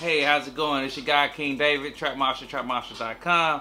Hey, how's it going? It's your guy King David, TrapMonster, TrapMonster.com.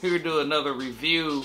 Here to do another review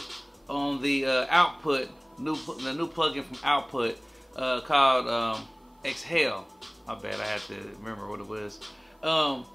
on the uh, Output, new the new plugin from Output uh, called um, Exhale. I bet I had to remember what it was. Um,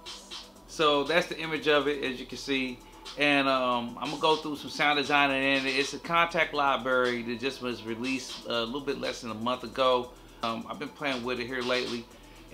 so that's the image of it, as you can see. And um, I'm gonna go through some sound design and it's a Kontakt library that just was released a little bit less than a month ago. Um, I've been playing with it here lately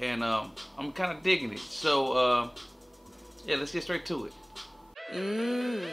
and um, I'm kind of digging it. So uh, yeah, let's get straight to it. Mmm,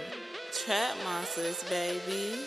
trap monsters, baby.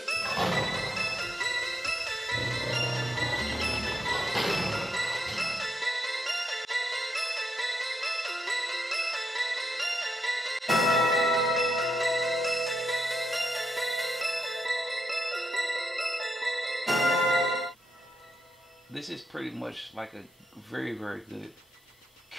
This is pretty much like a very, very good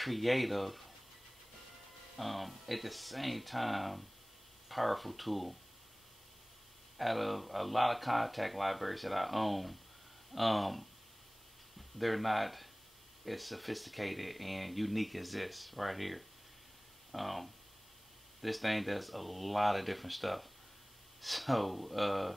creative, um, at the same time, powerful tool. Out of a lot of Kontakt libraries that I own, um, they're not as sophisticated and unique as this right here. Um, this thing does a lot of different stuff. So, uh,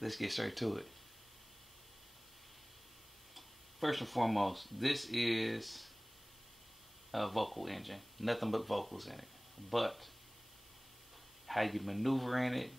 let's get straight to it first and foremost, this is a vocal engine. Nothing but vocals in it. But how you maneuver in it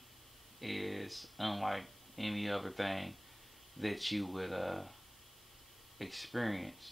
is unlike any other thing that you would uh, experience.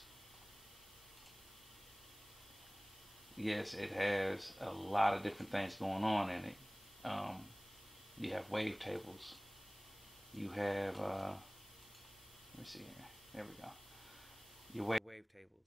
Yes, it has a lot of different things going on in it. Um, you have wave tables. You have, uh, let me see here. There we go your wave, tables.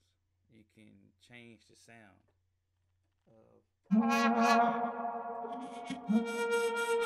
You can change the sound of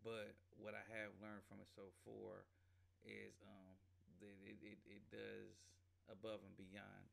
But what I have learned from it so far is um, that it, it, it, does above and beyond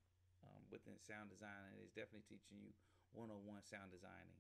um, within sound design. And it's definitely teaching you one-on-one sound designing,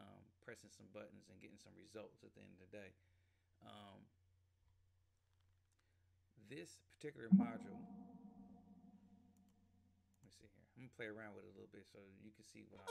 um, pressing some buttons and getting some results at the end of the day. Um, this particular module, let me see here. I'm gonna play around with it a little bit so you can see what I'm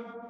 doing.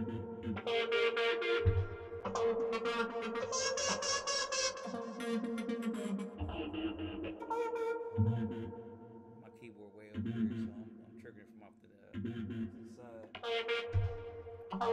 I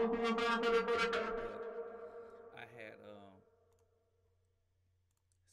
had um,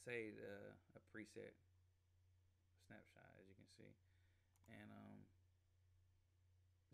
saved uh, a preset snapshot, as you can see, and um,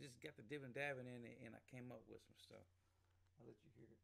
just got the div and dabbing in it, and I came up with some stuff. I'll let you hear it.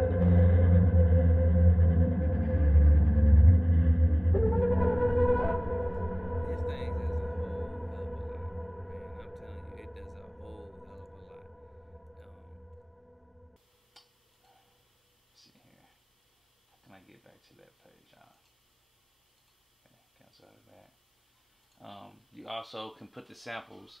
Also can put the samples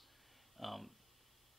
um,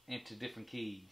into different keys,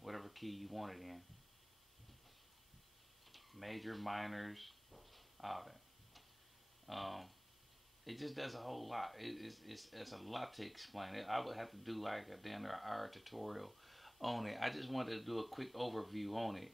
whatever key you want it in. Major, minors, all that. Um, it just does a whole lot. It, it's, it's, it's a lot to explain. I would have to do like a damn hour tutorial on it. I just wanted to do a quick overview on it.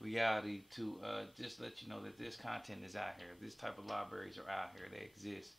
Reality to uh, just let you know that this content is out here. This type of libraries are out here. They exist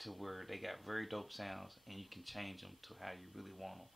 to where they got very dope sounds and you can change them to how you really want them.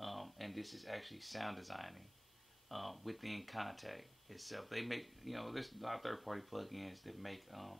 Um, and this is actually sound designing um, within Kontakt itself. They make, you know, there's a lot of third party plugins that make um,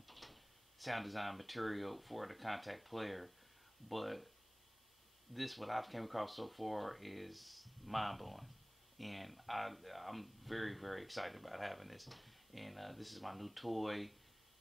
sound design material for the Kontakt player, but this what I've came across so far is mind blowing, and I I'm very very excited about having this, and uh, this is my new toy.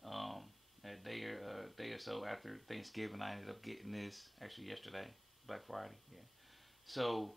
Um, a day or a day or so after Thanksgiving, I ended up getting this actually yesterday, Black Friday. Yeah, so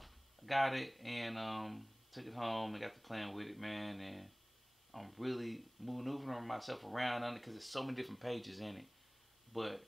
I got it and um, took it home and got to playing with it, man, and I'm really maneuvering myself around on it because there's so many different pages in it, but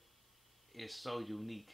it's so unique,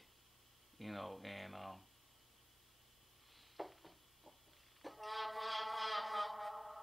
you know, and um,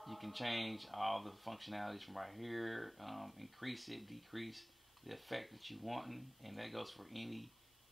you can change all the functionalities from right here, um, increase it, decrease the effect that you want, and that goes for any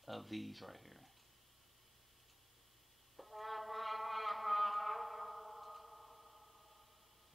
of these right here.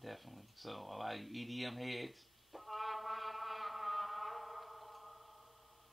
Definitely. So a lot of you EDM heads.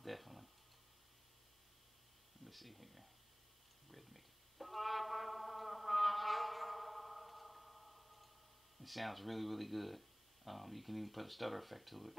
Definitely. Let me see here. It sounds really, really good. Um, you can even put a stutter effect to it.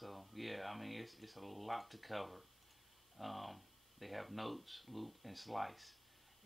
So yeah, I mean it's it's a lot to cover. Um, they have notes, loop, and slice.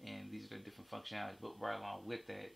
And these are the different functionalities. But right along with that,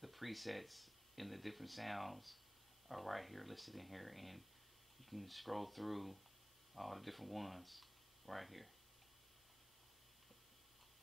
the presets and the different sounds are right here listed in here. And you can scroll through all the different ones right here.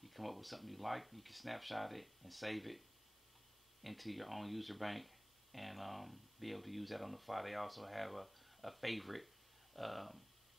You come up with something you like, you can snapshot it and save it into your own user bank and um, be able to use that on the fly. They also have a, a favorite um,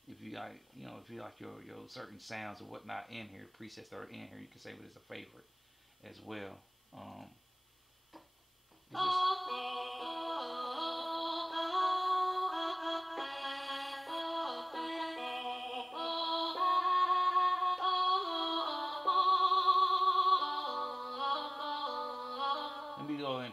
if you like, you know, if you like your your certain sounds or whatnot in here, presets that are in here, you can save it as a favorite as well. Um,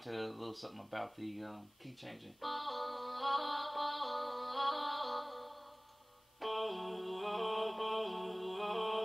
go into a little something about the um, key changing.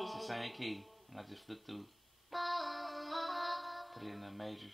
It's the same key and I just flip through put it in the majors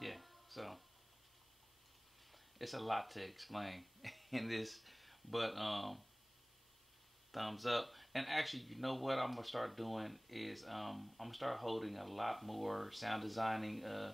yeah so it's a lot to explain in this but um thumbs up and actually you know what i'm gonna start doing is um i'm gonna start holding a lot more sound designing uh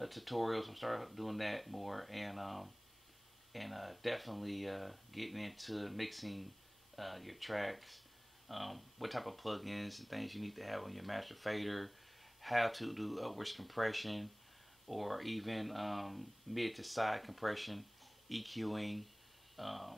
uh, tutorials. I'm starting doing that more, and um, and uh, definitely uh, getting into mixing uh, your tracks. Um, what type of plugins and things you need to have on your master fader, how to do upwards compression, or even um, mid to side compression, EQing, um,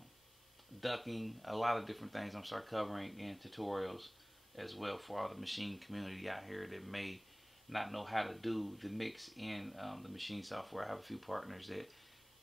ducking, a lot of different things I'm start covering in tutorials as well for all the Maschine community out here that may not know how to do the mix in um, the Maschine software. I have a few partners that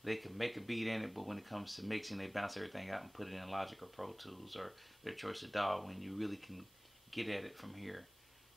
they can make a beat in it, but when it comes to mixing, they bounce everything out and put it in Logic or Pro Tools or their choice of DAW when you really can get at it from here.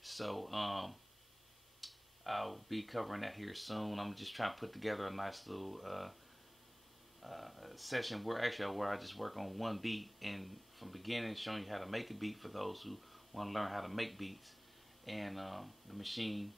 So um, I'll be covering that here soon. I'm just trying to put together a nice little uh, uh, session where actually where I just work on one beat and from beginning showing you how to make a beat for those who want to learn how to make beats and um, the Maschine,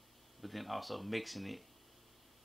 but then also mixing it,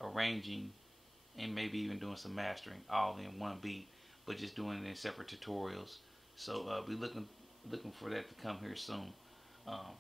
arranging, and maybe even doing some mastering all in one beat, but just doing it in separate tutorials. So uh, be looking looking for that to come here soon. Um,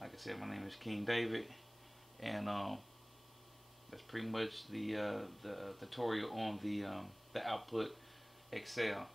like I said, my name is King David, and um, That's pretty much the uh, the tutorial on the um, the output Exhale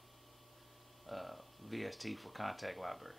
uh, VST for Kontakt library.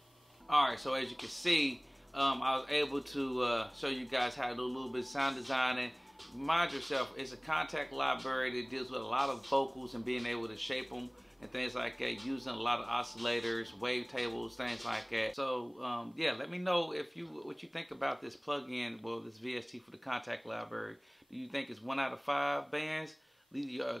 All right, so as you can see, um, I was able to uh, show you guys how to do a little bit of sound designing. Mind yourself, it's a Kontakt library that deals with a lot of vocals and being able to shape them and things like that, using a lot of oscillators, wavetables, things like that. So um, yeah, let me know if you what you think about this plugin, well, this VST for the Kontakt library. Do you think it's one out of five bands? Leave your uh,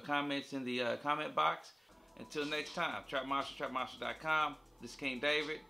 comments in the uh, comment box. Until next time, TrapMonster, TrapMonster.com. This is King David.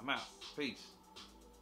I'm out. Peace.